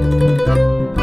嗯